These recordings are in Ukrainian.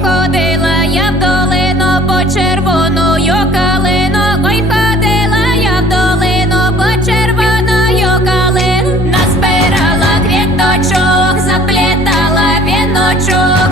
ходила я в долину по червоною калину. Ой, ходила я в долину по червоною калину. Назбирала квіточок, заплітала віночок,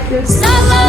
Bye.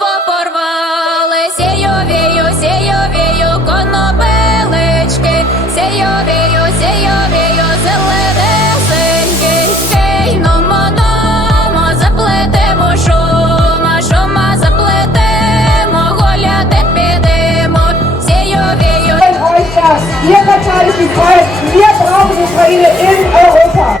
Die Freiheit. Wir brauchen Ukraine in Europa.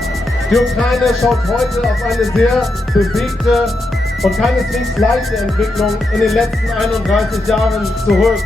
Die Ukraine schaut heute auf eine sehr bewegte und keineswegs leichte Entwicklung in den letzten 31 Jahren zurück.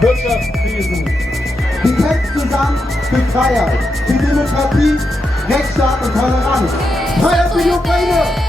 Wirtschaftskrisen, Die kämpft zusammen für Freiheit, für Demokratie, Rechtsstaat und Toleranz. Freiheit für die Ukraine!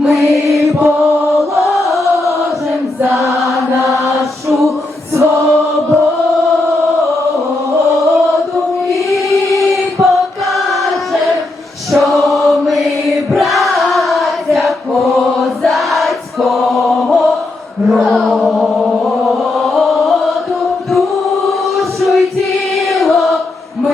Ми положим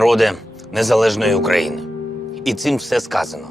народи незалежної України. І цим все сказано.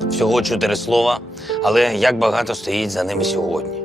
Всього чотири слова, але як багато стоїть за ними сьогодні.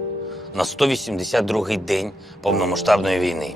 На 182-й день повномасштабної війни.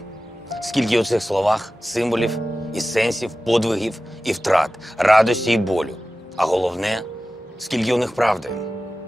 Скільки у цих словах символів і сенсів, подвигів і втрат, радості і болю. А головне, скільки у них правди,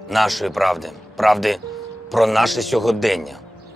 нашої правди, правди про наше сьогодення,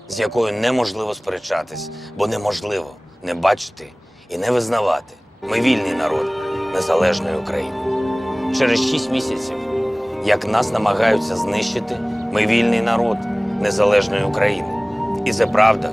з якою неможливо сперечатись, бо неможливо не бачити і не визнавати. Ми вільний народ незалежної України. Через шість місяців, як нас намагаються знищити, ми вільний народ незалежної України. І це правда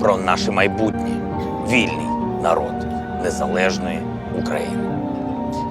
про наше майбутнє. Вільний народ незалежної України.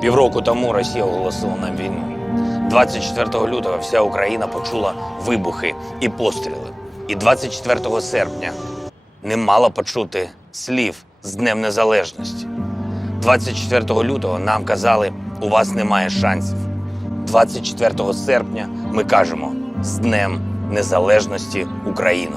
Півроку тому Росія оголосила нам війну. 24 лютого вся Україна почула вибухи і постріли. І 24 серпня не мала почути слів з Днем Незалежності. 24 лютого нам казали, у вас немає шансів. 24 серпня ми кажемо з Днем Незалежності Україну.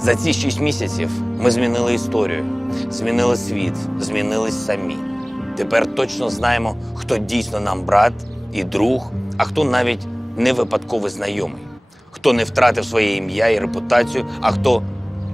За ці шість місяців ми змінили історію, змінили світ, змінились самі. Тепер точно знаємо, хто дійсно нам брат і друг, а хто навіть не випадковий знайомий, хто не втратив своє ім'я і репутацію, а хто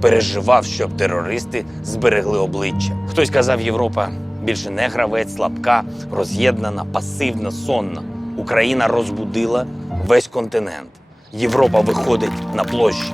переживав, щоб терористи зберегли обличчя. Хтось казав, Європа більше не гравець, слабка, роз'єднана, пасивна, сонна. Україна розбудила весь континент. Європа виходить на площі.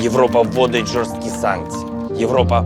Європа вводить жорсткі санкції. Європа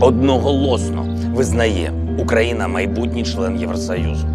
одноголосно визнає Україна майбутній член Євросоюзу.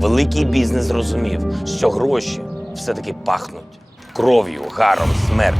Великий бізнес зрозумів, що гроші все-таки пахнуть кров'ю, гаром, смертю.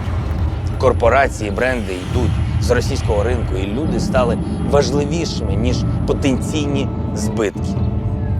Корпорації, бренди йдуть з російського ринку, і люди стали важливішими, ніж потенційні збитки.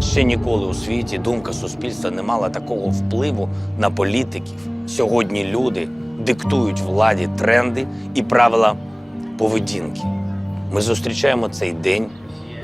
Ще ніколи у світі думка суспільства не мала такого впливу на політиків. Сьогодні люди диктують владі тренди і правила поведінки. Ми зустрічаємо цей день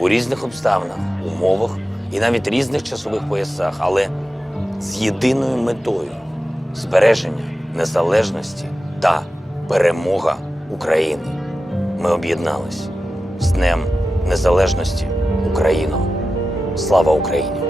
у різних обставинах, умовах і навіть різних часових поясах, але з єдиною метою збереження незалежності та перемога України. Ми об'єднались з Днем Незалежності Україно. Слава Україні!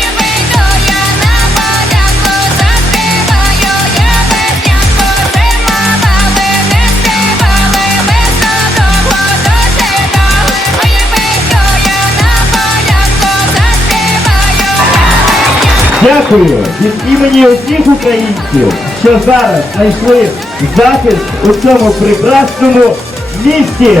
Від імені усіх українців, що зараз знайшли захист у цьому прекрасному місті.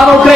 Слава Україні!